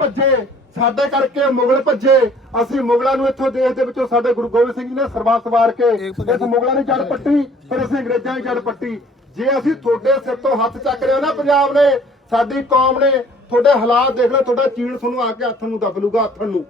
ਭੱਜੇ ਸਾਡੇ ਕਰਕੇ ਮੁਗਲ ਭੱਜੇ। ਅਸੀਂ ਮੁਗਲਾਂ ਨੂੰ ਇੱਥੋਂ ਦੇਸ਼ ਦੇ ਵਿੱਚੋਂ ਸਾਡੇ ਗੁਰੂ ਗੋਬਿੰਦ ਸਿੰਘ ਜੀ ਨੇ ਸਰਬੱਤ ਸਵਾਰ ਕੇ ਇਸ ਮੁਗਲਾਂ ਦੀ ਜੜ ਪੱਟੀ ਫਿਰ ਅਸੀਂ ਅੰਗਰੇਜ਼ਾਂ ਦੀ ਜੜ ਪੱਟੀ। ਜੇ ਅਸੀਂ ਤੁਹਾਡੇ ਸਿਰ ਤੋਂ ਹੱਥ ਚੱਕ ਲਿਆ ਨਾ ਪੰਜਾਬ ਨੇ ਸਾਡੀ ਕੌਮ ਨੇ ਤੁਹਾਡੇ ਹਾਲਾਤ ਦੇਖ ਲਓ ਤੁਹਾਡਾ ਚੀੜ ਤੁਹਾਨੂੰ ਆ ਕੇ ਹੱਥ ਨੂੰ ਦੱਬ ਲੂਗਾ ਹੱਥ ਨੂੰ।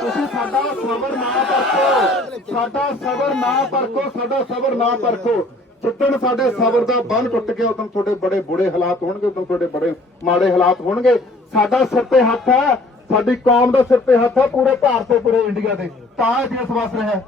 ਤੁਸੀਂ ਸਾਡਾ ਸਬਰ ਨਾ ਪਰਖੋ ਸਾਡਾ ਸਬਰ ਨਾ ਪਰਖੋ ਸਾਡਾ ਸਬਰ ਨਾ ਪਰਖੋ। ਜਿੱਦਣ ਸਾਡੇ ਸਬਰ ਦਾ ਬੰਨ ਟੁੱਟ ਗਿਆ, ਉਦੋਂ ਤੁਹਾਡੇ ਬੜੇ ਬੁਰੇ ਹਾਲਾਤ ਹੋਣਗੇ, ਉਦੋਂ ਤੁਹਾਡੇ ਬੜੇ ਮਾੜੇ ਹਾਲਾਤ ਹੋਣਗੇ। ਸਾਡਾ ਸਿਰ ਤੇ ਹੱਥ ਹੈ, ਸਾਡੀ ਕੌਮ ਦਾ ਸਿਰ ਤੇ ਹੱਥ ਹੈ, ਪੂਰੇ ਭਾਰਤ ਤੇ, ਪੂਰੇ ਇੰਡੀਆ ਦੇ ਤਾਂ ਇਹ ਦੇਸ਼ ਵਸ ਰਿਹਾ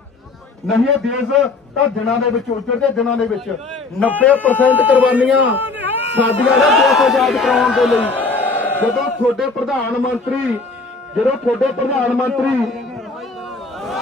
ਨਹੀਂ ਇਹ ਦੇਸ਼ ਤਾਂ ਦਿਨਾਂ ਦੇ ਵਿੱਚ ਉਜੜਦੇ ਦਿਨਾਂ ਦੇ ਵਿੱਚ। 90% ਕੁਰਬਾਨੀਆਂ ਸਾਡੀਆਂ ਨੇ ਦੇਸ਼ ਆਜ਼ਾਦ ਕਰਾਉਣ ਦੇ ਲਈ। ਜਦੋਂ ਤੁਹਾਡੇ ਪ੍ਰਧਾਨ ਮੰਤਰੀ, ਜਦੋਂ ਤੁਹਾਡੇ ਪ੍ਰਧਾਨ ਮੰਤਰੀ,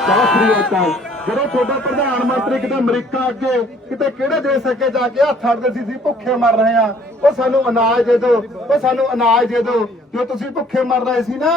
ਸਤਿ ਸ੍ਰੀ ਜਦੋਂ ਤੁਹਾਡੇ ਪ੍ਰਧਾਨ ਮੰਤਰੀ ਕਿਤੇ ਅਮਰੀਕਾ ਅੱਗੇ, ਕਿਤੇ ਕਿਹੜੇ ਦੇਸ਼ ਅੱਗੇ ਜਾ ਕੇ ਹੱਥ ਅੜਦੇ ਸੀ ਸੀ ਭੁੱਖੇ ਮਰ ਰਹੇ ਆ ਉਹ ਸਾਨੂੰ ਅਨਾਜ ਦੇ ਦਿਓ, ਉਹ ਸਾਨੂੰ ਅਨਾਜ ਦੇ ਦਿਓ, ਜੋ ਤੁਸੀਂ ਭੁੱਖੇ ਮਰ ਰਹੇ ਸੀ ਨਾ,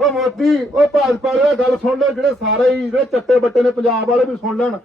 ਉਹ ਮੋਦੀ, ਉਹ ਭਾਜਪਾ ਵਾਲੇ ਗੱਲ ਸੁਣ ਲਓ, ਜਿਹੜੇ ਸਾਰੇ ਹੀ, ਜਿਹੜੇ ਚੱਟੇ ਬੱਟੇ ਨੇ ਪੰਜਾਬ ਵਾਲੇ ਵੀ ਸੁਣ ਲੈਣ,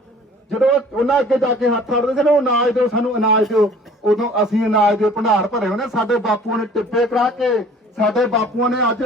ਜਦੋਂ ਉਹਨਾਂ ਅੱਗੇ ਜਾ ਕੇ ਹੱਥ ਅੜਦੇ ਸੀ ਨਾ, ਉਹ ਅਨਾਜ ਦਿਓ, ਸਾਨੂੰ ਅਨਾਜ ਦਿਓ, ਉਦੋਂ ਅਸੀਂ ਅਨਾਜ ਦੇ ਭੰਡਾਰ ਭਰੇ ਹੋਣੇ ਸਾਡੇ ਬਾਪੂਆਂ ਨੇ ਟਿੱਪੇ ਕਰਾ ਕੇ, ਸਾਡੇ ਬਾਪੂਆਂ ਨੇ ਅੱਜ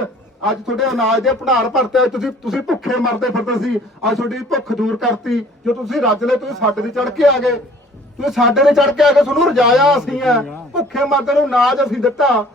ਅੱਜ ਤੁਹਾਡੇ ਅਨਾਜ ਦੇ ਭੰਡਾਰ ਭਰਤੇ ਤੁਸੀਂ ਤੁਸੀਂ ਭੁੱਖੇ ਮਰਦੇ ਫਿਰਦੇ ਸੀ। ਅੱਜ ਤੁਹਾਡੀ ਭੁੱਖ ਦੂਰ ਕਰਤੀ। ਜੋ ਤੁਸੀਂ ਰੱਜ ਲੈ ਤੁਸੀਂ ਸਾਡੇ ਤੇ ਚੜ ਕੇ ਆ ਗਏ। ਤੁਸੀਂ ਸਾਡੇ ਤੇ ਚੜ ਕੇ ਆ ਕੇ ਤੁਹਾਨੂੰ ਰਜਾਇਆ ਅਸੀਂ ਆ। ਭੁੱਖੇ ਮਰਦੇ ਨੂੰ ਅਨਾਜ ਅਸੀਂ ਦਿੱਤਾ।